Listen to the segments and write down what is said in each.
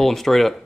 pull them straight up.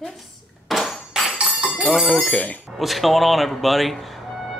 This. Okay. What's going on, everybody?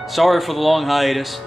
Sorry for the long hiatus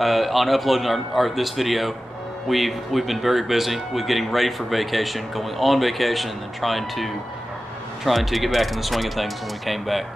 uh, on uploading our, our, this video. We've we've been very busy with getting ready for vacation, going on vacation, and trying to trying to get back in the swing of things when we came back.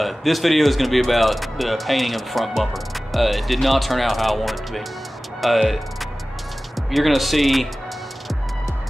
Uh, this video is going to be about the painting of the front bumper. Uh, it did not turn out how I wanted it to be. Uh, you're going to see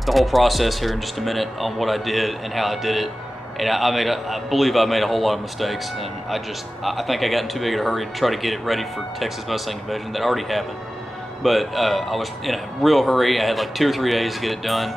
the whole process here in just a minute on what I did and how I did it. And I, made, a, I believe I made a whole lot of mistakes, and I just, I think I got in too big of a hurry to try to get it ready for Texas Mustang Invasion that already happened. But uh, I was in a real hurry. I had like two or three days to get it done.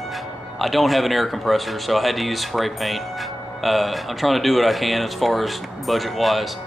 I don't have an air compressor, so I had to use spray paint. Uh, I'm trying to do what I can as far as budget wise,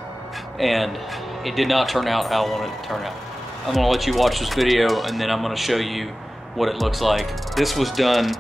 and it did not turn out how I wanted it to turn out. I'm gonna let you watch this video and then I'm gonna show you what it looks like. This was done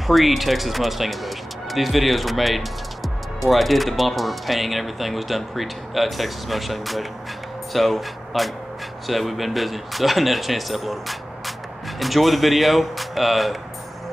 pre-Texas Mustang Invasion. These videos were made where I did the bumper painting and everything was done pre-Texas uh, Mustang Invasion. So, like I said, we've been busy, so I haven't had a chance to upload it. Enjoy the video. Uh,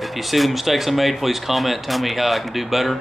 if you see the mistakes I made, please comment, tell me how I can do better.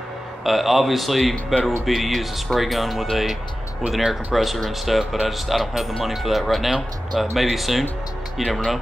Uh, obviously, better would be to use a spray gun with a with an air compressor and stuff, but I just I don't have the money for that right now. Uh, maybe soon, you never know.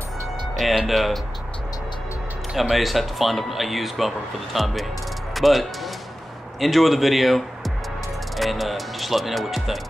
And uh, I may just have to find a, a, used bumper for the time being. But enjoy the video and uh, just let me know what you think.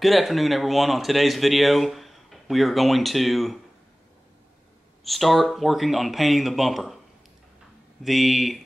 Good afternoon, everyone. On today's video, we are going to start working on painting the bumper the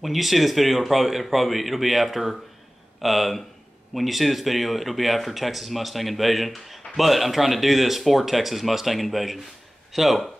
when you see this video, it'll probably it'll probably it'll be after uh, when you see this video, it'll be after Texas Mustang Invasion. But I'm trying to do this for Texas Mustang Invasion. So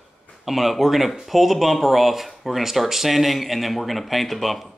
I'm gonna we're gonna pull the bumper off. We're gonna start sanding, and then we're gonna paint the bumper.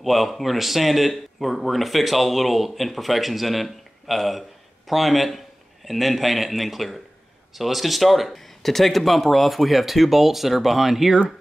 Well, we're gonna sand it. We're we're gonna fix all the little imperfections in it, uh, prime it, and then paint it, and then clear it. So let's get started. To take the bumper off, we have two bolts that are behind here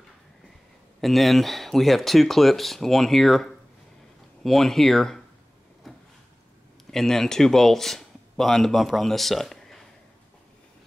and then we have two clips, one here, one here, and then two bolts behind the bumper on this side.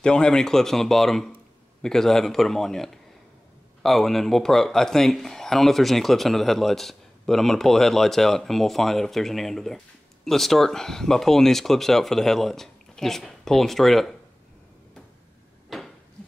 Don't have any clips on the bottom because I haven't put them on yet. Oh, and then we'll pro I think, I don't know if there's any clips under the headlights, but I'm going to pull the headlights out and we'll find out if there's any under there. Let's start by pulling these clips out for the headlights. Okay. Just pull them straight up.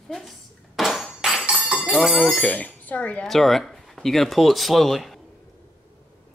This? Okay. Sorry, Dad. It's alright. You gotta pull it slowly.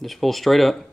Just pull straight up.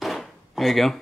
There you go.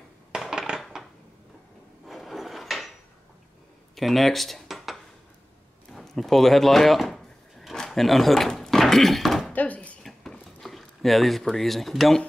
Okay, next. Pull the headlight out and unhook it. that was easy. Yeah, these are pretty easy. Don't.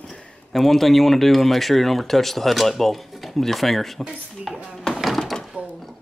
And one thing you want to do is make sure you don't ever touch the headlight bulb with your fingers. What's the um, bulb?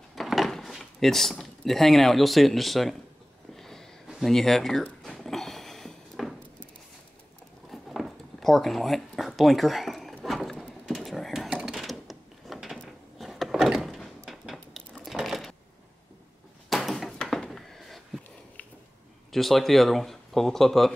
It's hanging out. You'll see it in just a second. Then you have your parking light or blinker. It's right here. Just like the other one. Pull the clip up.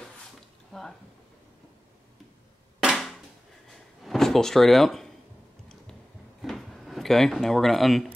Just pull straight out. Okay, now we're going to un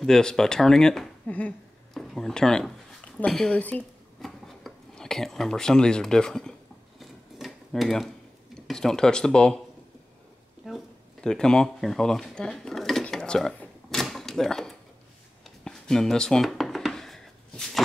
this by turning it. Mm -hmm. We're going to turn it. Lucky Lucy? I can't remember. Some of these are different. There you go. Just don't touch the bowl. Nope. Did it come off? Here, hold on. That part It's alright. There. And then this one,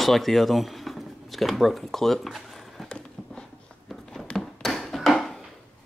just like the other one, it's got a broken clip.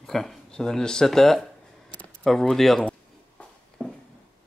Okay, so then just set that over with the other one.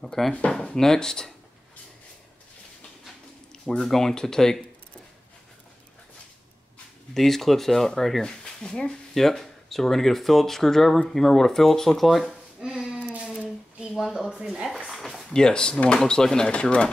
Okay, next we're going to take these clips out right here. Right here? Yep. So we're going to get a Phillips screwdriver. You remember what a Phillips look like? Mm, the one that looks like an X? Yes, the one that looks like an X. You're right.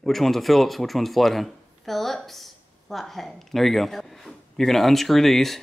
Which one's a Phillips? Which one's a flathead? Phillips flathead. There you go. You're going to unscrew these.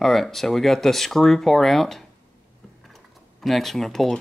All right, so we got the screw part out. Next, I'm going to pull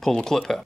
pull the clip out.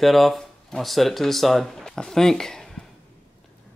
Take that off. I'll set it to the side. I think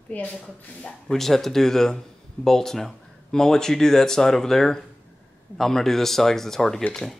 We have the clip from that. we just have to do the bolts now. I'm gonna let you do that side over there. I'm gonna do this side because it's hard to get to.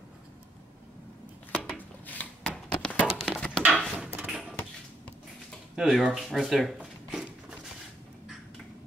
There they are, right there.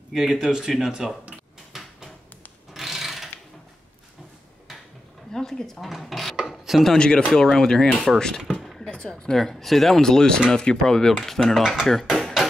You gotta get those two nuts off. I don't think it's on. Sometimes you gotta feel around with your hand first. There. See, that one's loose enough you'll probably be able to spin it off. Here,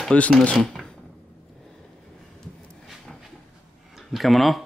loosen this one. You coming off?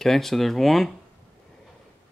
Okay, so there's one.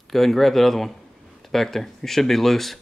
Go ahead and grab that other one. It's back there. You should be loose.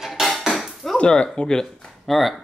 It's all right. We'll get it. All right.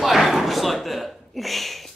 Wow, just like that. Because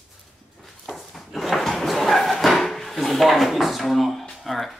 the bottom pieces weren't on. All right.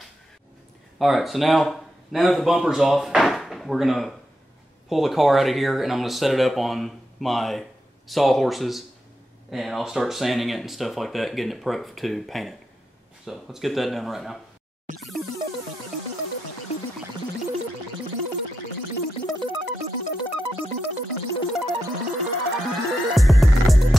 All right. So now, bumper's off, we're gonna pull the car out of here, and I'm gonna set it up on my sawhorses, and I'll start sanding it and stuff like that, getting it prepped to paint it. So let's get that done right now.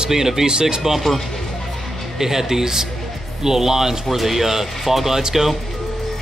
This being a V6 bumper, it had these little lines where the uh, fog lights go.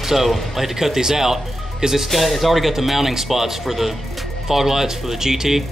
So I had to cut these out because it's it's already got the mounting spots for the fog lights for the GT.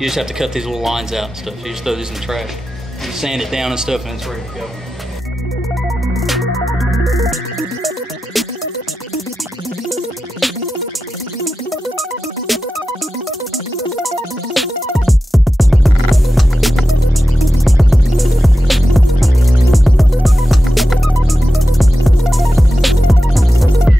You just have to cut these little lines out and stuff. You just throw these in the trash. You sand it down and stuff, and it's ready to go.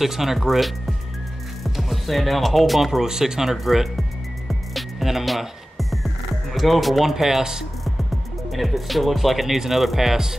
600 grit. I'm gonna sand down the whole bumper with 600 grit, and then I'm gonna I'm gonna go over one pass, and if it still looks like it needs another pass,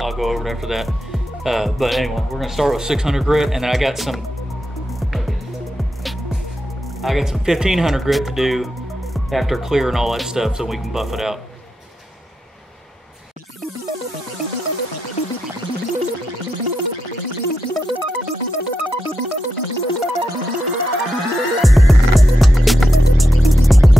I'll go over it after that. Uh, but anyway, we're gonna start with 600 grit, and then I got some I got some 1500 grit to do after clearing all that stuff, so we can buff it out.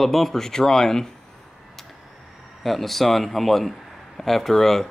While the bumper's drying out in the sun, I'm letting after uh,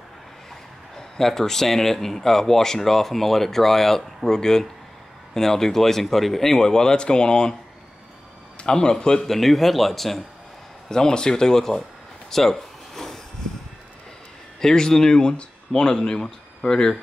after sanding it and uh, washing it off, I'm gonna let it dry out real good, and then I'll do glazing putty. But anyway, while that's going on, I'm gonna put the new headlights in because I want to see what they look like. So here's the new ones, one of the new ones right here,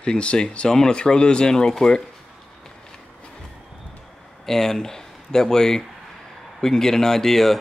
as you can see. So I'm gonna throw those in real quick, and that way we can get an idea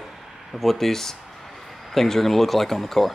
of what these things are gonna look like on the car.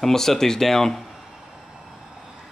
I'm gonna set these down.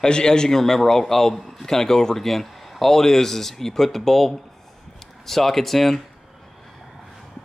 As you, as you can remember, I'll, I'll kind of go over it again. All it is is you put the bulb sockets in,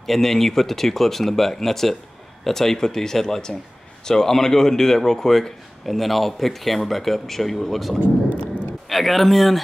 and then you put the two clips in the back, and that's it. That's how you put these headlights in. So I'm gonna go ahead and do that real quick, and then I'll pick the camera back up and show you what it looks like. I got them in.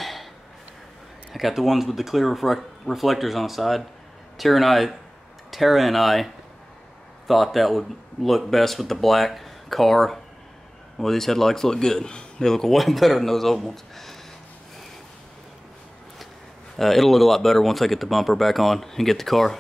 I got the ones with the clear reflect reflectors on the side. Tara and I, Tara and I thought that would look best with the black car well, these headlights look good. They look way better than those old ones. Uh, it'll look a lot better once I get the bumper back on and get the car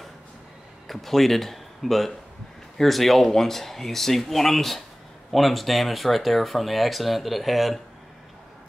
completed. But here's the old ones. You see one of them's one of them's damaged right there from the accident that it had,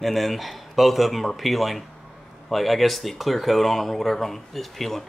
and then both of them are peeling. Like I guess the clear coat on them or whatever on is peeling.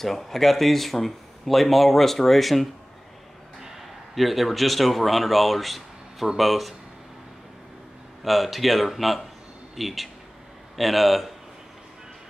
So I got these from late model restoration. They were just over hundred dollars for both uh, together, not each. And uh,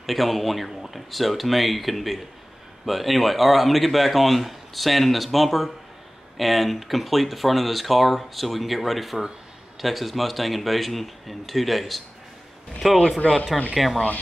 they come with a one year warranty. So to me, you couldn't beat it. But anyway, all right, I'm gonna get back on sanding this bumper and complete the front of this car so we can get ready for Texas Mustang Invasion in two days. Totally forgot to turn the camera on.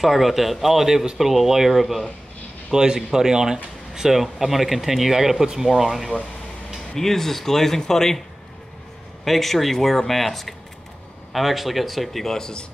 Sorry about that. All I did was put a little layer of a glazing putty on it. So I'm gonna continue. I gotta put some more on anyway. If you use this glazing putty, make sure you wear a mask. I've actually got safety glasses.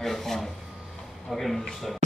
I gotta find them. I'll get them in just the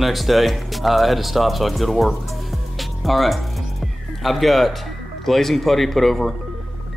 next day. Uh, I had to stop so I could go to work. All right, I've got glazing putty put over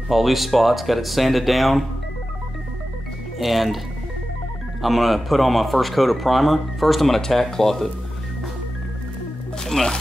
all these spots, got it sanded down, and I'm gonna put on my first coat of primer. First, I'm gonna tack cloth it. I'm gonna,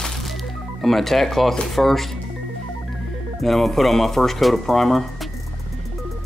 I'm gonna tack cloth it first, then I'm gonna put on my first coat of primer,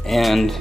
and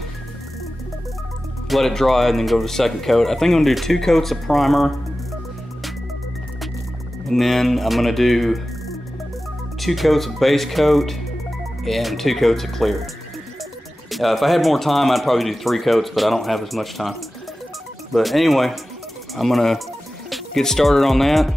let it dry and then go to the second coat. I think I'm gonna do two coats of primer and then I'm gonna do two coats of base coat and two coats of clear. Uh, if I had more time, I'd probably do three coats, but I don't have as much time. But anyway, I'm gonna get started on that.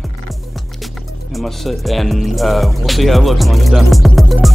And uh, we'll see how it looks when it's done.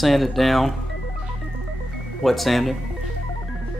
Sand it down. Wet sand it.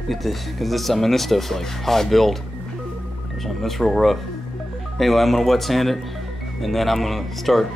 Get this, cause this, I mean, this stuff's like high build or something. It's real rough. Anyway, I'm gonna wet sand it, and then I'm gonna start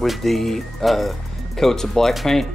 with the uh, coats of black paint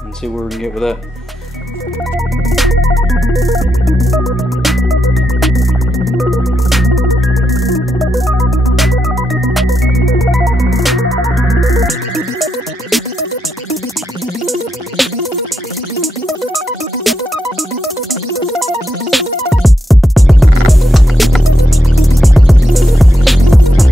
and see where we can get with that.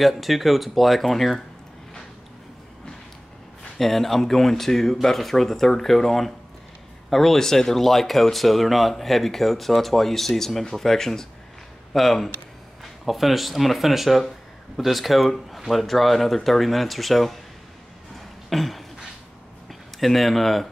Gotten two coats of black on here, and I'm going to about to throw the third coat on. I really say they're light coats, so they're not heavy coats, so that's why you see some imperfections. Um, I'll finish. I'm going to finish up with this coat, let it dry another 30 minutes or so, and then uh,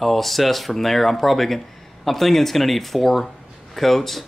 I'll assess from there. I'm probably going. to I'm thinking it's going to need four coats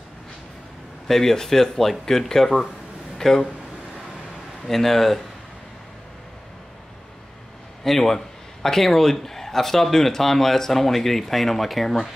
maybe a fifth like good cover coat. And uh anyway i can't really i've stopped doing a time lapse. I don't want to get any paint on my camera.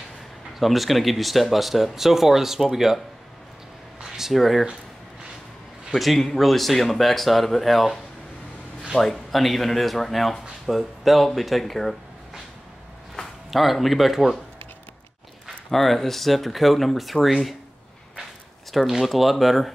So i'm just going to give you step by step. So far this is what we got. See right here? But you can really see on the back side of it how like uneven it is right now. But that'll be taken care of. All right let me get back to work. All right this is after coat number three starting to look a lot better.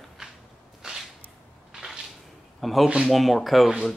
I'm hoping one more coat, but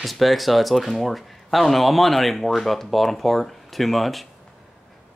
this backside's looking worse. I don't know, I might not even worry about the bottom part too much.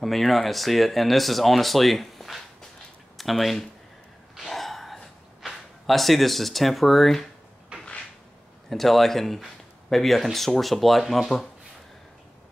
I mean, you're not gonna see it. And this is honestly, I mean, I see this as temporary until I can, maybe I can source a black bumper.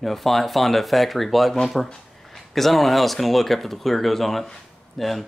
You know, find, find a factory black bumper. Because I don't know how it's gonna look after the clear goes on it. And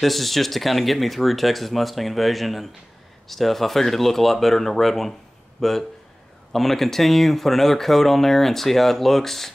this is just to kind of get me through Texas Mustang Invasion and stuff. I figured it'd look a lot better than the red one. But I'm going to continue, put another coat on there and see how it looks.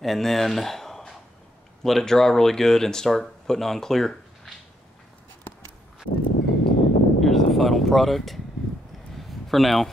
And then let it dry really good and start putting on clear. Here's the final product for now.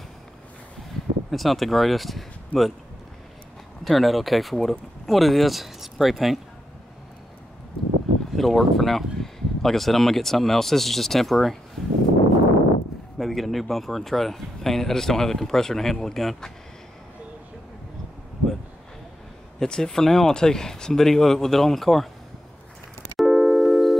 It's not the greatest, but it turned out okay for what it, what it is. It's spray paint. It'll work for now. Like I said, I'm gonna get something else. This is just temporary. Maybe get a new bumper and try to paint it. I just don't have the compressor to handle the gun. But that's it for now. I'll take some video with it on the car.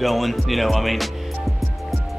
Going. You know, I mean,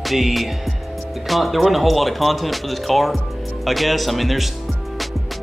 the the con- there wasn't a whole lot of content for this car. I guess. I mean, there's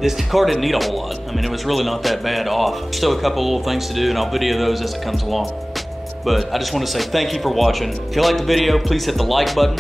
this car didn't need a whole lot. I mean, it was really not that bad off. Still a couple little things to do, and I'll video those as it comes along. But I just want to say thank you for watching. If you like the video, please hit the like button,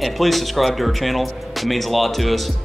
and please subscribe to our channel. It means a lot to us.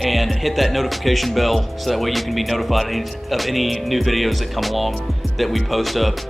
And hit that notification bell so that way you can be notified of any new videos that come along that we post up.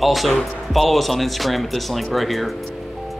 Also, follow us on Instagram at this link right here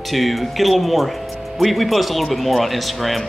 to get a little more. We, we post a little bit more on Instagram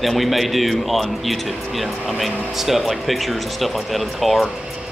than we may do on YouTube. You know, I mean, stuff like pictures and stuff like that of the car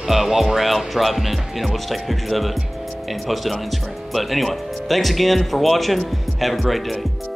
uh, while we're out driving it. You know, we'll just take pictures of it and post it on Instagram. But anyway, thanks again for watching. Have a great day.